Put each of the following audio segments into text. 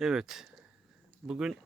Evet. Bugün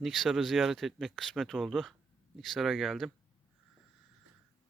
Niksar'ı ziyaret etmek kısmet oldu. Niksar'a geldim.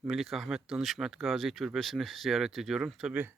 Melik Ahmet Danışmet Gazi Türbesi'ni ziyaret ediyorum. Tabi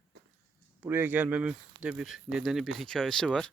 buraya gelmemin de bir nedeni bir hikayesi var.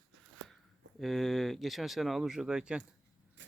Ee, geçen sene Aluca'dayken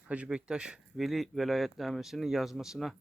Hacı Bektaş Veli Velayetnamesinin yazmasına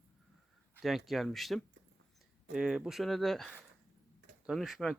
denk gelmiştim. Ee, bu sene de Danışmet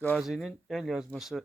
Gazi'nin el yazması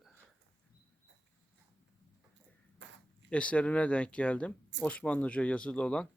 eserine denk geldim. Osmanlıca yazılı olan.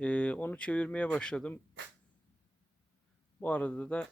Ee, onu çevirmeye başladım. Bu arada da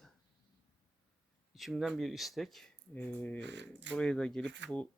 içimden bir istek. Ee, buraya da gelip bu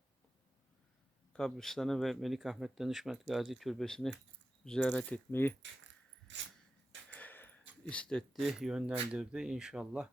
kabristanı ve Melik Ahmet Danışmet Gazi Türbesi'ni ziyaret etmeyi istetti, yönlendirdi inşallah.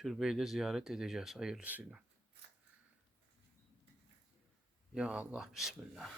Türbeyi de ziyaret edeceğiz hayırlısıyla. Ya Allah Bismillah.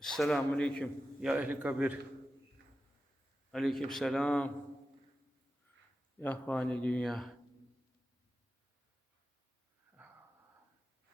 Esselamu Aleyküm. Ya ehli kabir. Aleyküm selam. Ya fani dünya.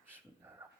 Bismillahirrahmanirrahim.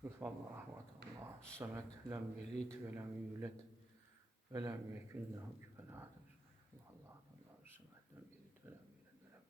Kufallahu ahvat Allah. Samet. Lem yelit ve lem yulet. Ve lem yekun lehu kufuven ahad. Allah Allah samet. Ve yulet. Ve ahad.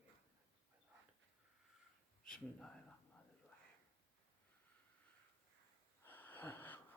Bismillahirrahmanirrahim.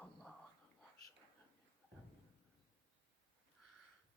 Allah Allah.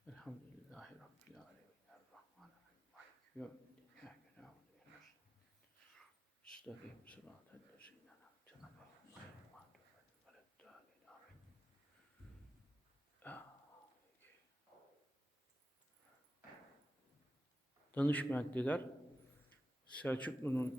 Elhamdülillahi Rabbil alemin. Errahmanirrahim. Yevmiddin. Na'budu ve. Estağfirullah. Danışmentliler Selçuklu'nun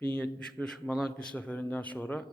1071 Malaklı seferinden sonra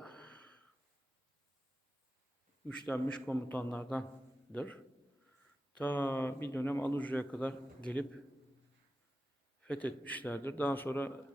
güçlenmiş komutanlardandır. Ta bir dönem Aluca'ya kadar gelip fethetmişlerdir. Daha sonra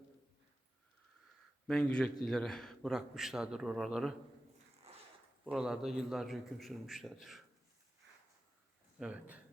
Mengüceklilere bırakmışlardır oraları. Buralarda yıllarca hüküm sürmüşlerdir. Evet.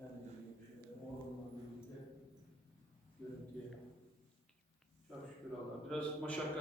Ben de oğlumla birlikte görüntüye çok şükür Allah.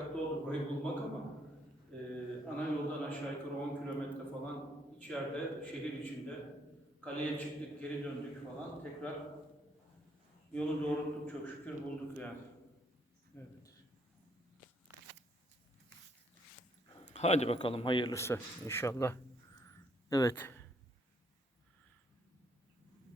Maşakkatli oldu burayı bulmak ama e, ana yoldan aşağı yukarı 10 kilometre falan içeride, şehir içinde kaleye çıktık, geri döndük falan. Tekrar yolu doğrulttuk çok şükür bulduk yani. Evet. Hadi bakalım hayırlısı inşallah. Evet.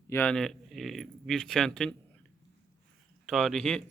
Yani e, bir kentin tarihi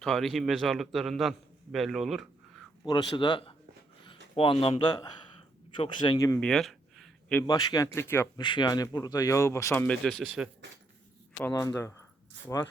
tarihi mezarlıklarından belli olur. Burası da o anlamda çok zengin bir yer. E, başkentlik yapmış yani burada Yağı Basan Medresesi falan da var.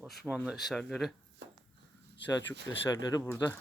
Osmanlı eserleri, Selçuklu eserleri burada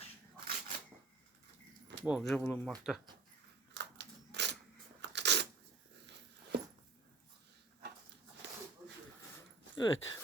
bolca bulunmakta. Evet.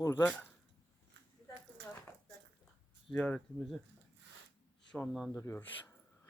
Burada ziyaretimizi sonlandırıyoruz.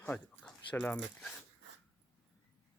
Hadi bakalım. Selametle.